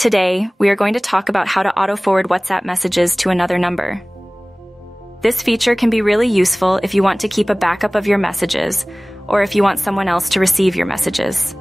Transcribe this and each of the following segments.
Today, we are going to talk about how to auto-forward WhatsApp messages to another number. This feature can be really useful if you want to keep a backup of your messages, or if you want someone else to receive your messages.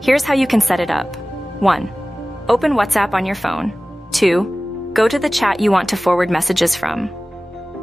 Here's how you can set it up. 1. Open WhatsApp on your phone. 2. Go to the chat you want to forward messages from.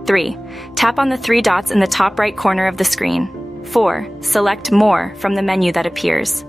3. Tap on the three dots in the top right corner of the screen. 4. Select More from the menu that appears.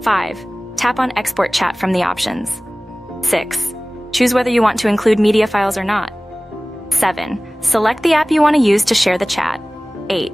5. Tap on Export Chat from the options. 6. Choose whether you want to include media files or not. 7. Select the app you want to use to share the chat. 8.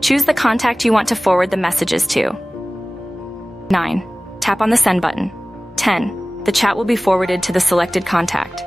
Choose the contact you want to forward the messages to. 9. Tap on the Send button. 10. The chat will be forwarded to the selected contact.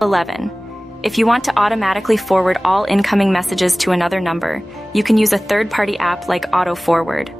11. If you want to automatically forward all incoming messages to another number, you can use a third-party app like Auto Forward.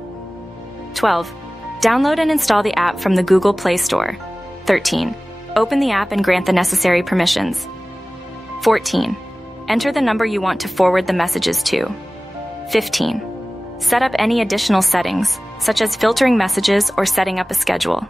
12. Download and install the app from the Google Play Store. 13. Open the app and grant the necessary permissions. 14. Enter the number you want to forward the messages to. 15. Set up any additional settings, such as filtering messages or setting up a schedule.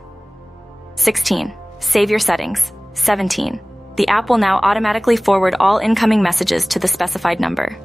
16. Save your settings. 17. The app will now automatically forward all incoming messages to the specified number.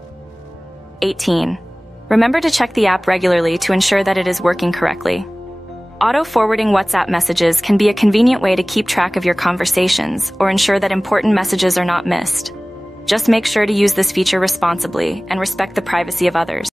18. Remember to check the app regularly to ensure that it is working correctly. Auto-forwarding WhatsApp messages can be a convenient way to keep track of your conversations or ensure that important messages are not missed. Just make sure to use this feature responsibly and respect the privacy of others.